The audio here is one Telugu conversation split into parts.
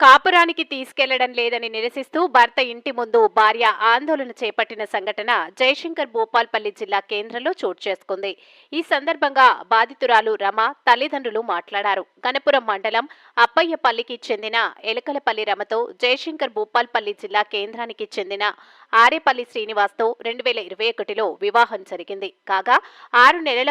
కాపురానికి తీసుకెళ్ళడం లేదని నిరసిస్తూ భర్త ఇంటి ముందు భార్య ఆందోళన చేపట్టిన సంఘటన జయశంకర్ భూపాల్పల్లి జిల్లా కేంద్రంలో చోటు చేసుకుంది. ఈ సందర్భంగా బాధితురాలు రమ తల్లిదండ్రులు మాట్లాడారు. గణపురం మండలం అప్పయ్యపల్లికి చెందిన ఎలకలపల్లి రమతో జయశంకర్ భూపాల్పల్లి జిల్లా కేంద్రానికి చెందిన ఆరేపల్లి శ్రీనివాస్తో రెండు వేల ఇరవై ఒకటిలో వివాహం జరిగింది. కాగా ఆరు నెలల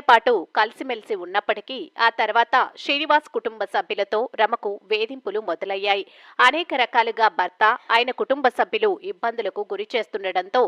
పాటు కలిసిమెలిసి ఉన్నప్పటికీ ఆ తర్వాత శ్రీనివాస్ కుటుంబ సభ్యులతో రమకు వేధింపులు మొదలయ్యాయి. అనేక రకాలుగా భర్త ఆయన కుటుంబ సభ్యులు ఇబ్బందులకు గురి చేస్తుండటంతో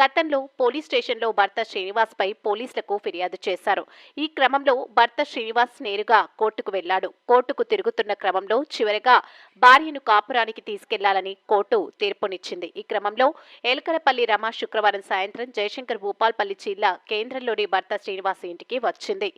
గతంలో పోలీస్ స్టేషన్లో భర్త శ్రీనివాస్ పై పోలీసులకు ఫిర్యాదు చేశారు. ఈ క్రమంలో భర్త శ్రీనివాస్ నేరుగా కోర్టుకు వెళ్ళాడు కోర్టుకు తిరుగుతున్న క్రమంలో చివరగా భార్యను కాపురానికి తీసుకెళ్ళాలని కోర్టు తీర్పునిచ్చింది. ఈ క్రమంలో ఎలకలపల్లి రమ శుక్రవారం సాయంత్రం జయశంకర్ భూపాల్పల్లి జిల్లా కేంద్రంలోని భర్త శ్రీనివాస్ ఇంటికి వచ్చింది.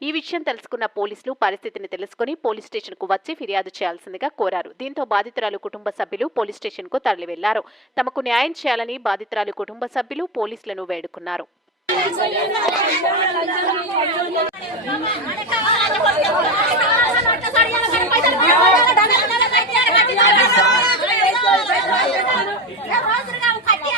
ఈ విషయం తెలుసుకున్న పోలీసులు పరిస్థితిని తెలుసుకుని పోలీస్ స్టేషన్కు వచ్చి ఫిర్యాదు చేయాల్సిందిగా కోరారు దీంతో బాధితురాలు కుటుంబ సభ్యులు పోలీస్ స్టేషన్కు తరలి వెళ్ళారు తమకు న్యాయం చేయాలని బాధితురాలు కుటుంబ సభ్యులు పోలీసులను వేడుకున్నారు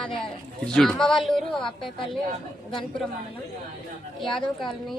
మాది. అమ్మ వాళ్ళ ఊరు అప్పేపల్లి గన్పురం మండలం యాదవ్ కాలనీ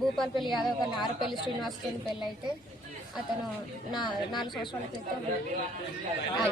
భూపాలపల్లి యాదవ్ కాలనీ ఆరుపల్లి శ్రీనివాసతో పెళ్ళి అయితే అతను నా నాలుగు సంవత్సరాల క్రితం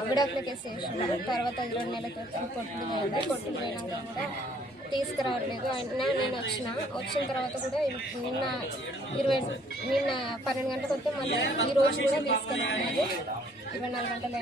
విడాకుల కేసు వేసాడు తర్వాత రెండు నెలల క్రితం కొట్టుడు పోయింది కొట్టుడు పోయినాక కూడా తీసుకురావట్లేదు. అయినా నేను వచ్చిన వచ్చిన తర్వాత కూడా నిన్న ఇరవై నిన్న పన్నెండు గంటలకు వస్తే మళ్ళీ ఈ రోజు కూడా తీసుకెళ్ళట్లేదు ఇరవై నాలుగు గంటలు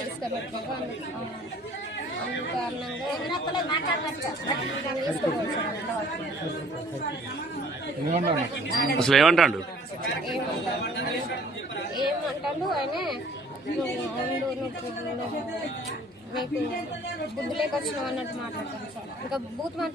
తీసుకెళ్ళట్లేదు అందు కారణంగా తీసుకోవచ్చు అసలు ఏమంటాడు? ఏమంటాడు ఆయన బుద్ధి లేక వచ్చినావు అన్నట్టు మాట్లాడతాను సార్. ఇంకా బూత్ మాట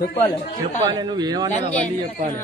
చెప్పాలి. చెప్పాలి నువ్వు ఏమన్నా మళ్ళీ చెప్పాలి.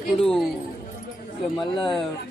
ఇప్పుడు మళ్ళా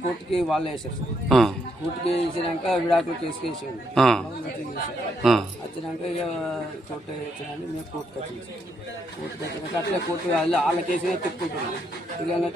కోర్టుకి వాళ్ళు వేసారు సార్. కోర్టుకి వేసినాక విడాకులు కేసు వేసాడు ఆ, మంచిగా చేశారు. ఆ. వచ్చినాక ఇక కోర్టు వచ్చినాక మేము కోర్టుకి వచ్చింది సార్. కోర్టుకి వచ్చినాక అట్లే కోర్టు వాళ్ళ వాళ్ళ కేసునే తిప్పుకుంటున్నాం. తిరగంగా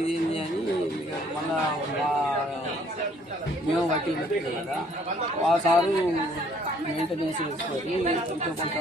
ఇది ఏంది అని మళ్ళా మా మేము వకీలు పెట్టుకున్నాం కదా. ఆ సారు మెయింటెనెన్స్ చేసుకొని ఎంతో కొంత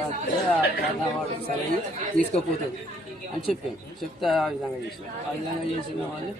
వాడు సరే తీసుకుపోతుంది అని చెప్పాను చెప్తే ఆ విధంగా చేసాం ఆ విధంగా చేసిన వాళ్ళు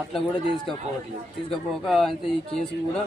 అట్లా కూడా తీసుకపోవట్లేదు. తీసుకపోక అంటే ఈ కేసు కూడా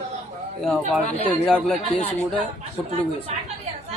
వాడు పెట్టే విడాకుల కేసు కూడా పుట్టుడు వేసాం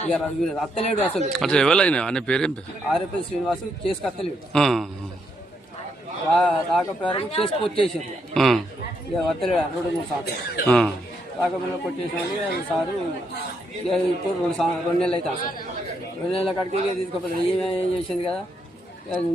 ఇక అత్తలేడు అసలు. ఎవరైనా అనే పేరేం పేరు? ఆర్ఎఫ్ఎస్ శ్రీనివాసు కేసుకి అత్తలేడు. రాకపోయారు కేసు కొట్టేసారు ఇక రెండు మూడు ఆ. రాకపోయినా కొట్టేసాను అది సారు ఇప్పుడు రెండు సంవ- రెండు నెలలు అవుతాను సార్ రెండు నెలల కాడికి తీసుకపోతే ఈమె ఏం చేసింది కదా?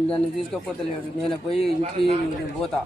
దాన్ని తీసుకపోతలేడు. నేను పోయి ఇంటికి పోతా.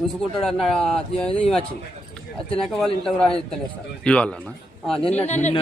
ఉంచుకుంటాడు అన్న ఈమె వచ్చినాక వాళ్ళు ఇంట్లో రానిస్తలేదు సార్ ఇవాళనా ఆ, నిన్న నిన్న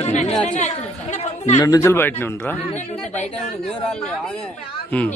నిన్నటి నుంచి బయటనే ఉండరా నిన్నటి బయట ఉంది. మేము రాలేదు ఆమె ఉమ్.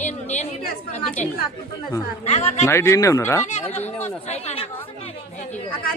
నైట్ ఉన్నారా నైట్ సార్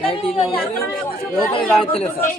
నైట్ లోపలికి రానిస్తలేదు సార్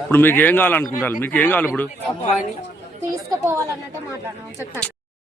ఇప్పుడు మీకు ఏం కావాలనుకుంటారు మీకు ఏం కావాలి ఇప్పుడు అమ్మాయిని తీసుకుపోవాలన్నట్టే మాట్లాడినాం చెప్తాను